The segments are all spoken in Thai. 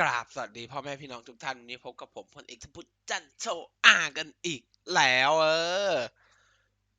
กราบสวัสดีพ่อแม่พี่น้องทุกท่านวันนี้พบกับผมพลเอกทพุทธจันโชอากันอีกแล้วเออ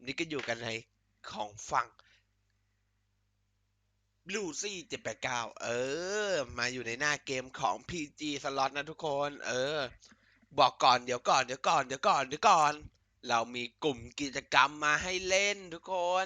นี่ก็อยู่กันในของฝั่งลูซี่เจ็ดแปดเก้าเออ มาอยู่ในหน้าเกมของ PG สล็อตนะทุกคน เออ บอกก่อนเดี๋ยวก่อนเดี๋ยวก่อนเดี๋ยวก่อนเดี๋ยวก่อน เรามีกลุ่มกิจกรรมมาให้เล่นทุกคน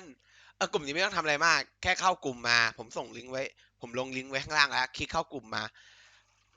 เออกลุ่มนี้ไม่ต้องทำอะไรมาก แค่เข้ากลุ่มมา ผมส่งลิงก์ไว้ ผมลงลิงก์ไว้ข้างล่างแล้วคลิกเข้ากลุ่มมา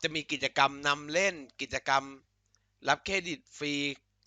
จะมีกิจกรรมนำเล่นกิจกรรมรับเครดิตฟรี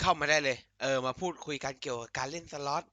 เข้ามาได้เลย เออ มาพูดคุยกันเกี่ยวกับการเล่นสล็อต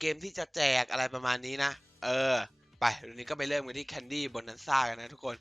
เกมที่จะแจกอะไรประมาณนี้นะ เออ ไปวันนี้ก็ไปเริ่มกันที่แคนดี้บนนันซ่ากันนะทุกคน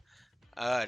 เออ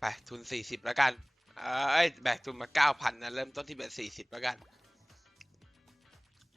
ไปทุน 40 แล้วกัน เอ้แบกทุนมา 9,000นะเริ่มต้นที่แบบ 40 แล้วกัน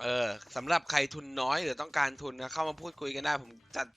เออสำหรับใครทุนน้อยหรือต้องการทุนนะเข้ามาพูดคุยกันได้ผมจัด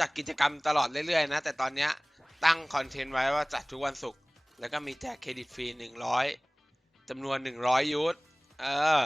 จัดกิจกรรมตลอดเรื่อยๆนะ แต่ตอนเนี้ย ตั้งคอนเทนต์ไว้ว่าจัดทุกวันศุกร์แล้วก็มีแจกเครดิตฟรี100จำนวน100ยูทเออ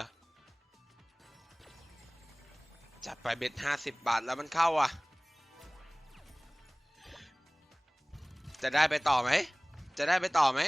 จัดไปเบ็ด50บาทแล้วมันเข้าอะ จะได้ไปต่อไหม จะได้ไปต่อไหม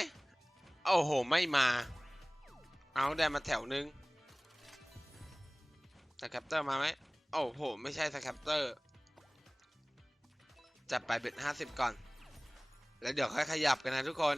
โอ้โห ไม่มา เอาได้มาแถวนึงสแคปเตอร์มาไหมโอ้โห ไม่ใช่สแคปเตอร์จัดไปเบ็ดห้าสิบก่อน แล้วเดี๋ยวค่อยขยับกันนะทุกคน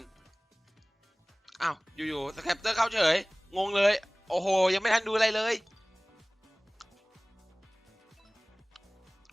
อ้าวอยู่ๆสแคปเตอร์เข้าเฉย งงเลย โอ้โห ยังไม่ทันดูอะไรเลย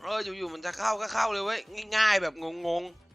เอออยู่ๆมันจะเข้าก็เข้าเลยเว้ยง่าย ๆ แบบงงๆ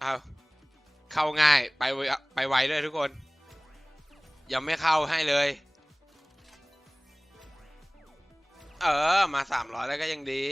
เอาเข้าง่ายไปไวไปไวด้วยทุกคน ยังไม่เข้าให้เลย เออมาสามร้อยแล้วก็ยังดี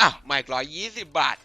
อ้าวมาอีกร้อยยี่สิบบาท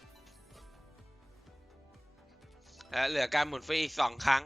แล้วเหลือการหมุนฟรีอีกสองครั้ง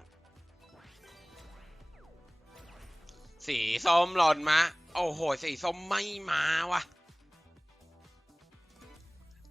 สีส้มหล่นมา โอ้โห สีส้มไม่มาว่ะ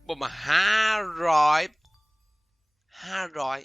บวกมาห้าร้อยห้าร้อย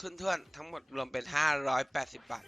ทุนๆทั้งหมดรวมเป็นห้าร้อยแปดสิบบาท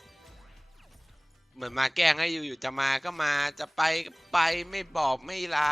เหมือนมาแกล้งให้อยู่ๆจะมาก็มาจะไปก็ไปไม่บอกไม่ลา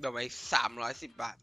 เดี๋ยวไปสามร้อยสิบบาท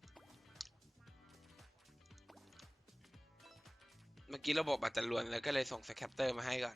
เมื่อกี้ระบบอาจจะลวนแล้วก็เลยส่งสแคปเตอร์มาให้ก่อน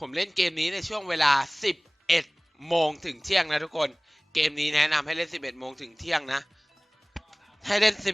ผมเล่นเกมนี้ในช่วงเวลา11โมงถึงเที่ยงนะทุกคน เกมนี้แนะนำให้เล่น11โมงถึงเที่ยงนะ ให้เล่น10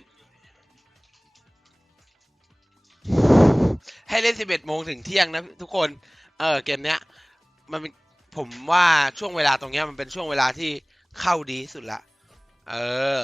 ให้เล่น11โมงถึงเที่ยงนะทุกคน เออเกมเนี้ย มันผมว่าช่วงเวลาตรงเนี้ยมันเป็นช่วงเวลาที่เข้าดีสุดละ เออ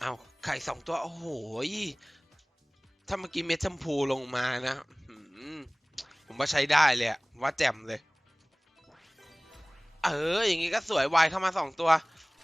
เอาไข่สองตัว โอ้โห ถ้าเมื่อกี้เม็ดชมพูลงมานะ ผมว่าใช้ได้เลยว่าแจ่มเลย เออ อย่างงี้ก็สวยวายเข้ามาสองตัว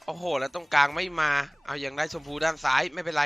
โอ้โห แล้วตรงกลางไม่มา เอายังได้ชมพูด้านซ้ายไม่เป็นไร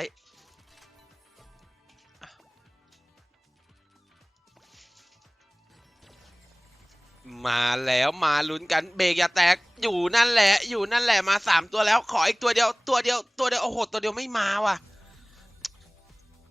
มาแล้วมาลุ้นกันเบรกอย่าแตกอยู่นั่นแหละ อยู่นั่นแหละมาสามตัวแล้ว ขออีกตัวเดียวตัวเดียวตัวเดียวโอ้โหตัวเดียวไม่มาว่ะ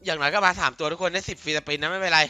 อย่างน้อยก็มาสามตัวทุกคนได้สิบฟิลิปปินส์นะไม่เป็นไร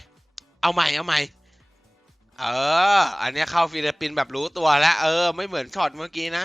เอาใหม่เอาใหม่เออ อันนี้เข้าฟิลิปปินส์แบบรู้ตัวแล้ว เออ ไม่เหมือนช็อตเมื่อกี้นะ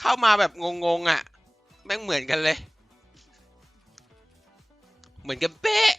เข้ามาแบบงงๆอะ แม่งเหมือนกันเลย เหมือนกันเป๊ะ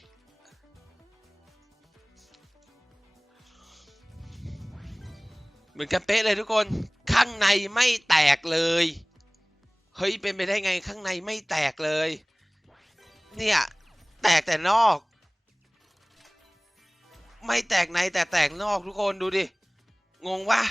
เหมือนกันเป๊ะเลยทุกคน ข้างในไม่แตกเลย เฮ้ย เป็นไปได้ไงข้างในไม่แตกเลย เนี่ย แตกแต่นอก ไม่แตกในแต่แตกนอกทุกคนดูดิ งงวะ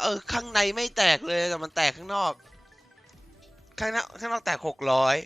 เออ ข้างในไม่แตกเลยแต่มันแตกข้างนอก ข้างนอกข้างนอกแตกหกร้อย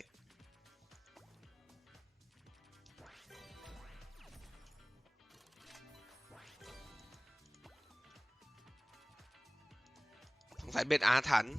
งสัยเบ็ดอาถรรพ์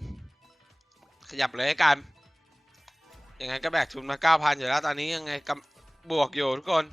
ขยับเลยกัน ยังไงก็แบกทุนมา 9,000 อยู่แล้ว ตอนนี้ยังไงกำบวกอยู่ทุกคน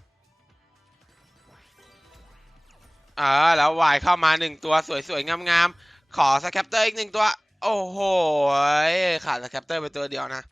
อ่า แล้ววายเข้ามาหนึ่งตัวสวยๆ งามๆ ขอสแคปเตอร์อีกหนึ่งตัว โอ้โห ขาดสแคปเตอร์ไปตัวเดียวนะ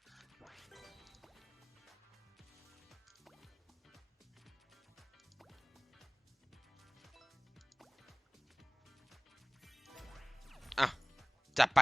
จัดไป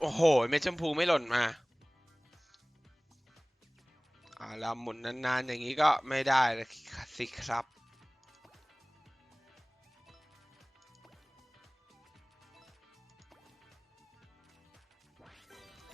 โอ้โห เม็ดชมพูไม่หล่นมาอ่าเราหมุนนานๆ อย่างนี้ก็ไม่ได้ลสิครับ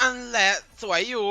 อันแหละสวยอยู่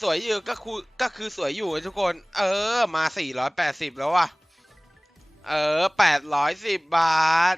สวยอยู่ก็คือก็คือสวยอยู่ทุกคน เออ มา 480 แล้วว่ะ เออ 810 บาท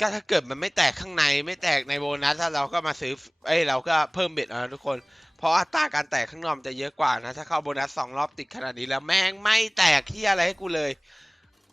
ก็ถ้าเกิดมันไม่แตกข้างในไม่แตกในโบนัสถ้าเราก็มาซื้อเอ้ยเราก็เพิ่มเบ็ดนะทุกคน เพราะอัตราการแตกข้างนอกจะเยอะกว่านะถ้าเข้าโบนัสสองรอบติดขนาดนี้แล้วแม่งไม่แตกที่อะไรให้กูเลย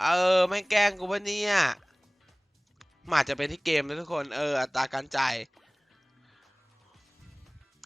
เออไม่แกล้งกูปะเนี่ยมาจจะเป็นที่เกมนะทุกคนเอออัตราการจ่าย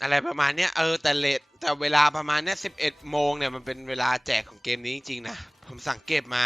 อะไรประมาณเนี้ยเออแต่เลทแต่เวลาประมาณเนี้ยสิบเอ็ดโมงเนี่ยมันเป็นเวลาแจกของเกมนี้จริงๆนะผมสังเกตมา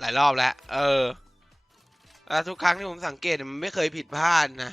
หลายรอบแล้ว เออ แล้วทุกครั้งที่ผมสังเกตมันไม่เคยผิดพลาดนะ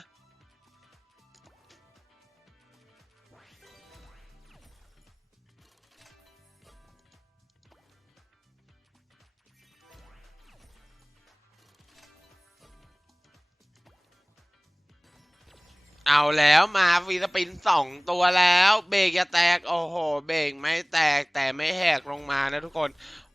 เอาแล้วมาฟีสปินสองตัวแล้ว เบรกจะแตก โอ้โห เบรกไม่แตกแต่ไม่แหกลงมานะทุกคน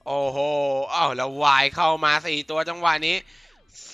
โอ้โหอ้าวแล้ววายเข้ามาสี่ตัวจังหวะนี้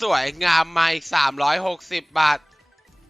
สวยงามมาอีกสามร้อยหกสิบบาท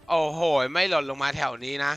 โอ้โห ไม่หล่นลงมาแถวนี้นะ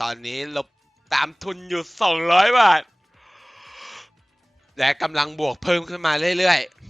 ตอนนี้ลบตามทุนอยู่สองร้อยบาท และกำลังบวกเพิ่มขึ้นมาเรื่อยๆ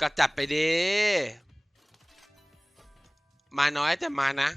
ก็จัดไปดี มาน้อยแต่มานะ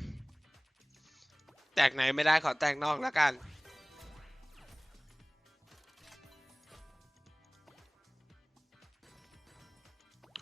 แตกไหนไม่ได้ขอแตกนอกแล้วกัน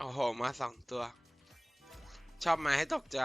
โอ้โห มาสองตัว ชอบมาให้ตกใจ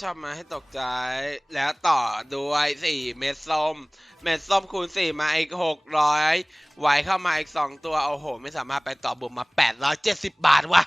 ชอบมาให้ตกใจ แล้วต่อด้วยสี่เม็ดส้ม เม็ดส้มคูณสี่มาอีกหกร้อยไวเข้ามาอีกสองตัว โอ้โห ไม่สามารถไปต่อบวกมาแปดร้อยเจ็ดสิบบาทว่ะ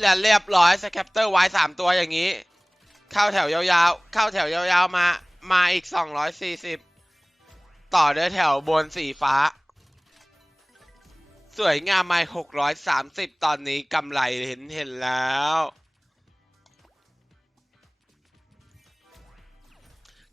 แล้วเรียบร้อยสแคปเตอร์ไว้สามตัวอย่างนี้ เข้าแถวยาวๆ เข้าแถวยาวๆมา มาอีกสองร้อยสี่สิบ ต่อด้วยแถวบนสีฟ้า สวยงามมาหกร้อยสามสิบตอนนี้กำไรเห็นเห็นแล้ว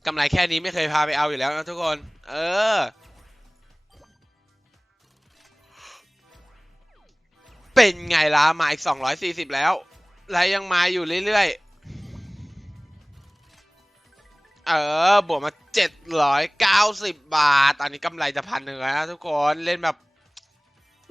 กำไรแค่นี้ไม่เคยพาไปเอาอยู่แล้วนะทุกคน เออ เป็นไงล่ะมาอีก240แล้ว และยังมาอยู่เรื่อยๆ เออบวกมา790บาท ตอนนี้กำไรจะพันหนึ่งแล้วทุกคนเล่นแบบ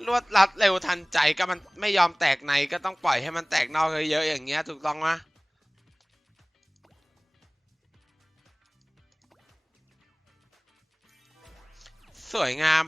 รวดรัดเร็วทันใจก็มันไม่ยอมแตกในก็ต้องปล่อยให้มันแตกนอกเยอะๆอย่างเงี้ยถูกต้องไหมสวยงาม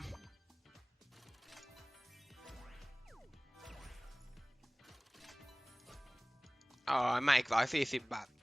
อ๋อมาอีกร้อยสี่สิบบาท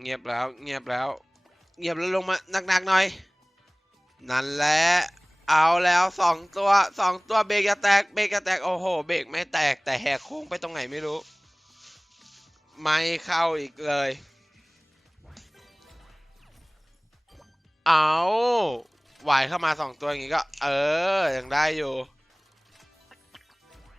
เงียบแล้ว เงียบแล้ว เงียบแล้วลงมาหนักๆหน่อย นั่นแหละ เอาแล้วสองตัวสองตัวเบรกจะแตก เบรกจะแตก โอ้โห เบรกไม่แตก แต่แหกโค้งไปตรงไหนไม่รู้ ไม่เข้าอีกเลย เอาไหวเข้ามาสองตัวอย่างงี้ก็ เออ ยังได้อยู่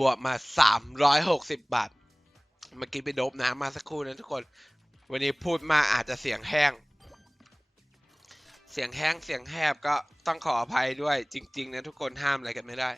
บวกมา 360 บาท เมื่อกี้ไปโดบน้ำมาสักครู่นะทุกคน วันนี้พูดมาอาจจะเสียงแห้ง เสียงแห้งเสียงแหบก็ต้องขออภัยด้วยจริง ๆ นะทุกคนห้ามอะไรกันไม่ได้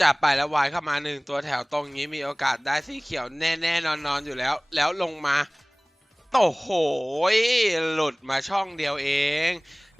จับไปแล้ววายเข้ามาหนึ่งตัวแถวตรงนี้มีโอกาสได้สีเขียวแน่ๆนอนๆอยู่แล้ว แล้วลงมาโอ้โหยหลุดมาช่องเดียวเอง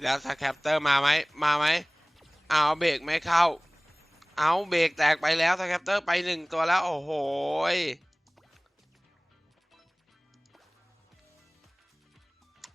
แล้วสแคปเตอร์มาไหมมาไหมเอาเบรกไม่เข้า เอาเบรกแตกไปแล้วสแคปเตอร์ไปหนึ่งตัวแล้ว โอ้โห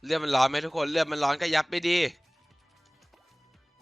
เลือดมันร้อนไหมทุกคนเลือดมันร้อนก็ยับไปดิ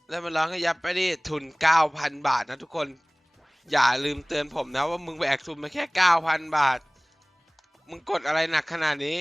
เลือดมันร้อนก็ยับไปดิทุน 9,000 บาทนะทุกคน อย่าลืมเตือนผมนะว่ามึงแบกทุนมาแค่9,000บาท มึงกดอะไรหนักขนาดนี้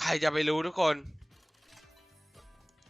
ใครจะไปรู้ทุกคน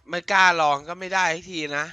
ไม่กล้าลองก็ไม่ได้ทีนะ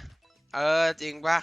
เออจริงปะ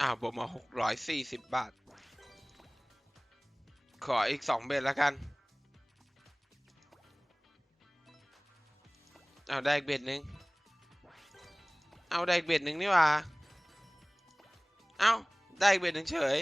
อ้าวบวกมาหกร้อยสี่สิบบาท ขออีกสองเบ็ดแล้วกัน เอาได้อีกเบ็ดหนึ่งเอาได้อีกเบ็ดหนึ่งนี่ว่าเอาได้อีกเบ็ดหนึ่งเฉย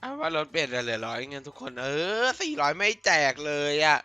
เอาว่ารถเบ็ดเหลือร้อยเงินทุกคนเออสี่ร้อยไม่แจกเลยอะ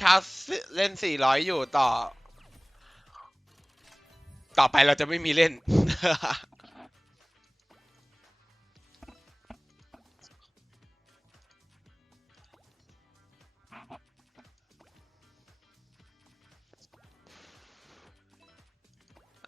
ถ้าเล่นสี่ร้อยอยู่ต่อ ต่อไปเราจะไม่มีเล่น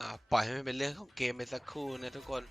อ่าปล่อยให้มันเป็นเรื่องของเกมไปสักครู่นะทุกคน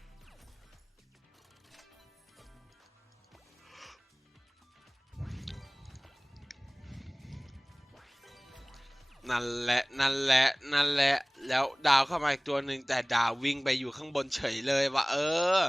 นั่นแหละ นั่นแหละ นั่นแหละ แล้วดาวเข้ามาอีกตัวหนึ่งแต่ดาววิ่งไปอยู่ข้างบนเฉยเลยว่าเออ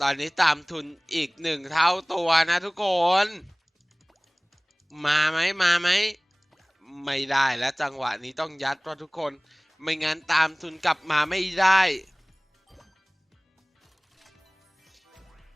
ตอนนี้ตามทุนอีกหนึ่งเท่าตัวนะทุกคน มาไหมมาไหม ไม่ได้แล้วจังหวะนี้ต้องยัดว่าทุกคน ไม่งั้นตามทุนกลับมาไม่ได้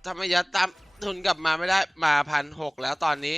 ถ้าไม่ยัดตามทุนกลับมาไม่ได้มาพันหกแล้วตอนนี้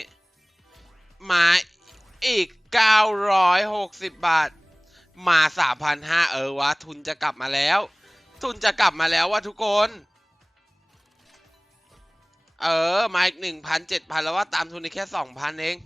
มาอีก 960 บาท มา3,500เออวะทุนจะกลับมาแล้ว ทุนจะกลับมาแล้วว่าทุกคน เออ มาอีก1,000 7,000 แล้วว่าตามทุนนี่แค่ 2,000 เอง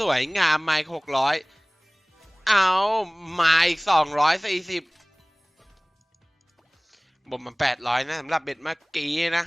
สวยงามไมค์หกร้อยเอามาอีกสองร้อยสี่สิบบวกมันแปดร้อยนะสำหรับเบ็ดเมื่อกี้นะ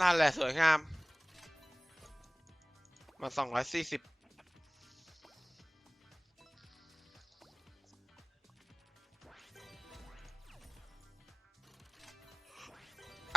นั่นแหละสวยงาม มาสองร้อยสี่สิบ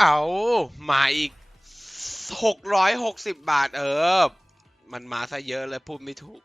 เอามาอีกหกร้อยหกสิบบาทเออ มันมาซะเยอะเลยพูดไม่ถูก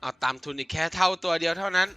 เอาตามทุนอีกแค่เท่าตัวเดียวเท่านั้น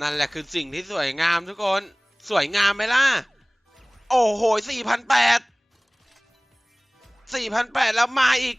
นั่นแหละคือสิ่งที่สวยงามทุกคน สวยงามไหมล่ะ โอ้โหสี่พันแปดสี่พันแปดแล้วมาอีก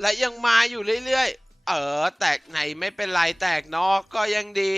และยังมาอยู่เรื่อยๆ เออ แตกไหนไม่เป็นไร แตกนอกก็ยังดี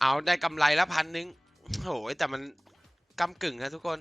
เอาได้กำไรละพันหนึ่ง โหยแต่มันกำกึ่งนะทุกคน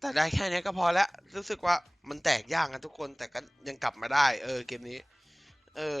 แต่ได้แค่นี้ก็พอแล้ว รู้สึกว่ามันแตกยากนะทุกคน แต่ก็ยังกลับมาได้ เออ เกมนี้ เออ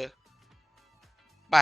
ไป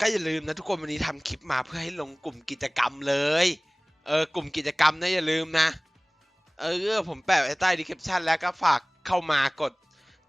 ก็อย่าลืมนะทุกคนวันนี้ทำคลิปมาเพื่อให้ลงกลุ่มกิจกรรมเลย เออ กลุ่มกิจกรรมนะอย่าลืมนะ เออ ผมแปะไว้ใต้ดีคริปชันแล้วก็ฝากเข้ามากด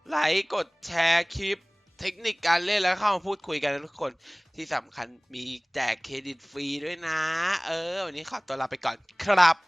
ไลค์ กดแชร์คลิป เทคนิคการเล่นแล้วเข้ามาพูดคุยกันนะทุกคนที่สำคัญมีแจกเครดิตฟรีด้วยนะ เออ วันนี้ขอตัวลาไปก่อนครับ